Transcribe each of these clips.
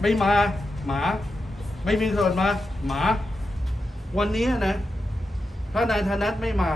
ไม่มาหมา ไม่มีส่วนมา หมา วันนี้นะ ถ้านายธนัทไม่มา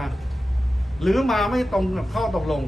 หรือมาไม่ตรงกับข้อตกลง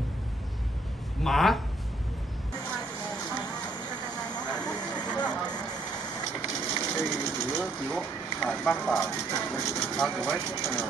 หมาเอ้ยถือถือว่าขาดบ้างเปล่าครับถือไว้เออ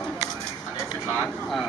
อันนี้สิบล้านอ่า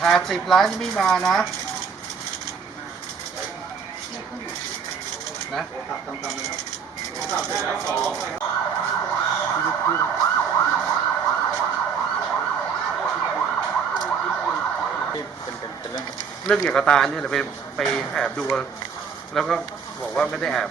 ขาดสิบล้านที่ไม่มานะนะจำจำเลยครับ เป็นเป็นเป็นเรื่องเรื่องเกี่ยวกับตาเนี่ยเดี๋ยวไปไปแอบดู แล้วก็บอกว่าไม่ได้แอบ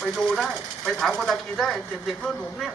ไปดูได้ ไปถามคนตะกี้ได้เด็กๆรุ่นผมเนี่ย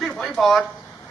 รีบไว้บอร์ด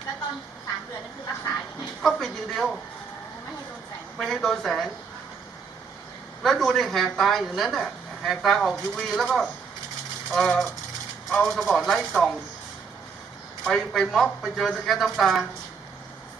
แล้วตอนสามเดือนนั่นคือรักษาอย่างไงก็ปิดอย่างเดียว ไม่ให้โดนแสง ไม่ให้โดนแสง แล้วดูในแหกตาอย่างนั้นเนี่ยแหกตาออกทีวีแล้วก็ เอ่อเอาสปอตไลท์ส่อง ไปไปม็อบไปเจอสแกนน้ำตา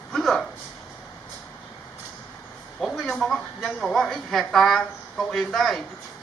เพื่อ ผมก็ยังบอกว่ายังบอกว่าไอ้แหกตาตัวเองได้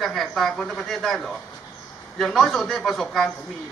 จะแหกตาคนในประเทศได้เหรอ อย่างน้อยสุดในประสบการณ์ผมมี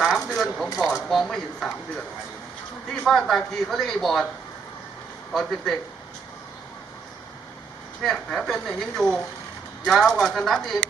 สามเดือนผมบอดมองไม่เห็นสามเดือน ที่บ้านตาคีเขาเรียกไอ้บอดตอนเด็กๆเนี่ยแผลเป็นเนี่ยยังอยู่ ยาวกว่าธนัทอีก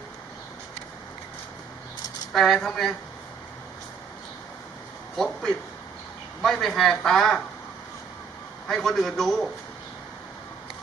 แต่ทำไง ผมปิด ไม่ไปแหกตา ให้คนอื่นดู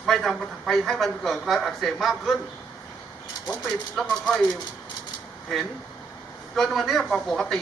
ไม่ทำไปให้มันเกิดการอักเสบมากขึ้น ผมปิดแล้วก็ค่อยเห็น จนวันนี้ก็ปกติ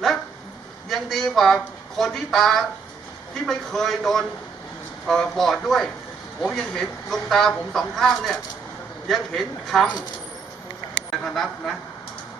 และยังดีกว่าคนที่ตาที่ไม่เคยโดนออบอดด้วย ผมยังเห็นดวงตาผมสองข้างเนี่ย ยังเห็นคำในพนักนะ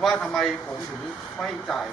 ว่าทำไมผมถึงไม่จ่าย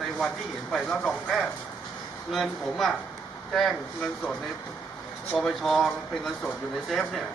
ในวันที่เห็นไปรับรองแพทย์เงินผมอะแจ้งเงินสดในปปชเป็นเงินสดอยู่ในเซฟเนี่ย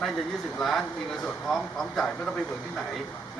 น่าจะ 20 ล้าน มีเงินสดพร้อมพร้อมจ่ายไม่ต้องไปเบิกที่ไหน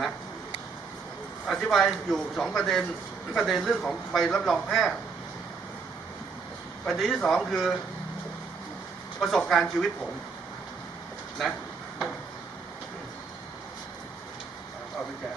นะ อธิบายอยู่สองประเด็นประเด็นเรื่องของใบรับรองแพทย์ประเด็นที่สองคือประสบการณ์ชีวิตผมนะ เอาไปแจก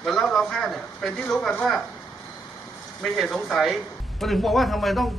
ใบรับรองแพทย์เนี่ยเป็นที่รู้กันว่าไม่เหตุสงสัยมาถึงบอกว่าทำไมต้อง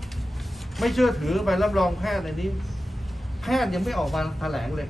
ไม่เชื่อถือใบรับรองแพทย์ในนี้ แพทย์ยังไม่ออกมาแถลงเลย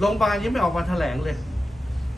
โรงพยาบาลยังไม่ออกมาแถลงเลย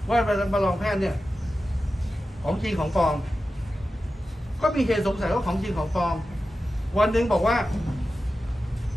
ว่าใบรับรองแพทย์เนี่ย ของจริงของปลอมก็มีเหตุสงสัยว่าของจริงของปลอมวันหนึ่งบอกว่า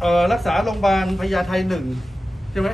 เออรักษาโรงพยาบาลพญาไทหนึ่งใช่ไหม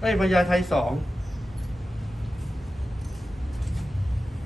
ไม่พญาไทสอง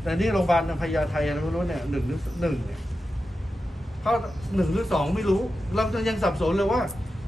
แต่นี่โรงพยาบาลพญาไทยอะไรไม่รู้เนี่ยหนึ่งหรือหนึ่งเนี่ยเข้าหนึ่งหรือสองไม่รู้ เรายังสับสนเลยว่า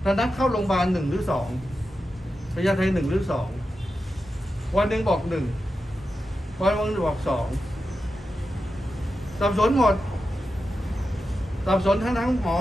ตอนนั้นเข้าโรงพยาบาลหนึ่งหรือสองพญาไทยหนึ่งหรือสองวันหนึ่งบอกหนึ่งวันวันบอกสองสับสนหมดสับสนทั้งทั้งหมอ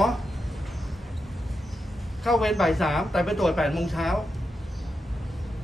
เข้าเวรบ่ายสามแต่ไปตรวจแปดโมงเช้า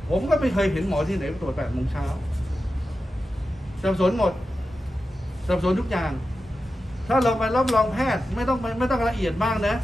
ผมก็ไม่เคยเห็นหมอที่ไหนไปตรวจแปดโมงเช้า สับสนหมด สับสนทุกอย่าง ถ้าเราไปรับรองแพทย์ไม่ต้องไม่ต้องละเอียดมากนะ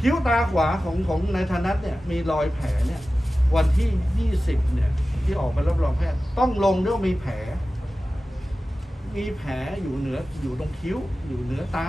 คิ้วตาขวาของของนายธนัทเนี่ย มีรอยแผลเนี่ย วันที่ยี่สิบเนี่ย ที่ออกไปรับรองแพทย์ ต้องลงด้วยมีแผล มีแผลอยู่เหนืออยู่ตรงคิ้ว อยู่เหนือตา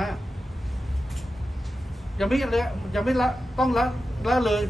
ยังไม่เลยยังไม่ละต้องละละเลย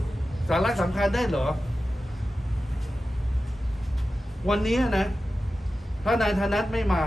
สาระสำคัญได้เหรอ วันนี้นะ ถ้านายธนัทไม่มา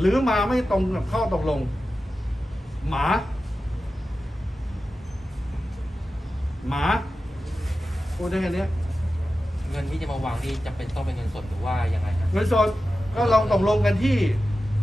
หรือมาไม่ตรงกับข้อตกลง หมา หมาพูดได้แค่เนี้ยเงินที่จะมาวางนี่จะเป็นต้องเป็นเงินสดหรือว่ายังไงฮะเงินสดก็ลองตกลงกันที่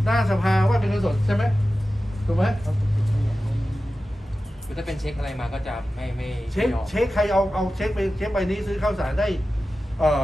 หน้าสภาว่าเป็นเงินสดใช่ไหมถูกไหมคือถ้าเป็นเช็คอะไรมาก็จะไม่ไม่เช็คไม่ยอมเช็คใครเอาเอาเช็คไปเช็คใบนี้ซื้อข้าวสารได้ เอ่อ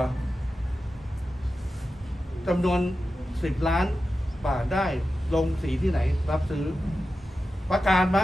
จำนวนสิบล้านบาทได้ลงสีที่ไหน รับซื้อ ประกาศมา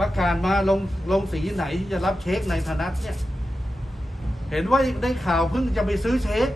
ประกาศมาลงลงสีไหนที่จะรับเช็คในธนัทเนี่ย เห็นว่าได้ข่าวเพิ่งจะไปซื้อเช็ค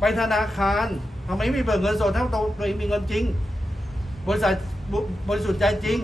ไปธนาคารทำไมไม่เบิกเงินสดถ้าตัวเองมีเงินจริง บริษัทบบริสุทธิ์ใจจริง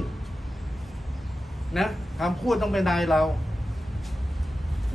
นะคำพูดต้องเป็นนายเรา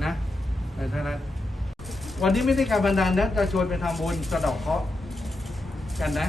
นะในเท่านั้น วันนี้ไม่ได้การพนันนะจะชวนไปทำบุญสะเดอกเคราะห์กันนะ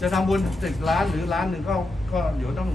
จะทำบุญสิบล้านหรือล้านหนึ่งก็ก็เดี๋ยวต้อง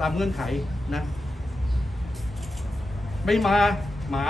ตามเงื่อนไขนะ ไม่มาหมา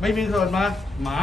ไม่มีส่วนมา หมา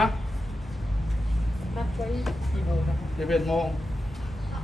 นัดไว้กี่โมงครับจะเป็นโมง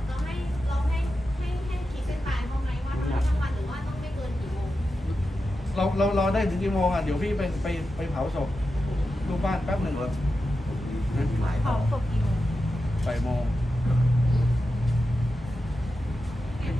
เราให้เราให้ให้ให้ขีดเส้นตายเขาไหมว่าต้องทั้งวันหรือว่าต้องไม่เกินกี่โมงเราเรารอได้ถึงกี่โมงอะเดี๋ยวพี่ไปไปไปเผาศพ ลูกบ้านแป๊บหนึ่งเหรอเผาศพกี่โมงบ่ายโมง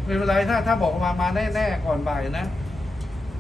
ไม่เป็นไรถ้าถ้าบอกมามาแน่แน่ๆก่อนบ่ายนะ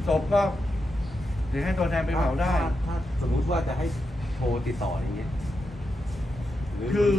ศพก็เดี๋ยวให้ตัวแทนไปเผาได้ ถ้ถ้าสมมุติว่าจะให้โทรติดต่ออย่างเงี้ยหรืคือ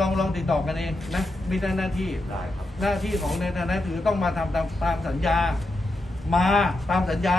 ลองลองติดต่อกันเองนะมีหน้าที่ ได้ครับ หน้าที่ของในฐานะถือต้องมาทำตามตามสัญญา มาตามสัญญา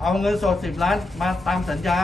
เอาเงินสดสิบล้านมาตามสัญญา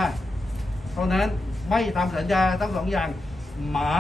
เท่านั้นไม่ทำสัญญาทั้งสองอย่างหมา